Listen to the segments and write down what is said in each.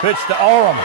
Pitch to Oram.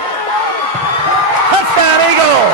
Touchdown, Eagle!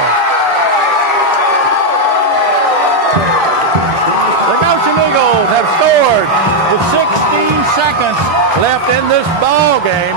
The Goshen Eagles have scored with 16 seconds left in this ball game.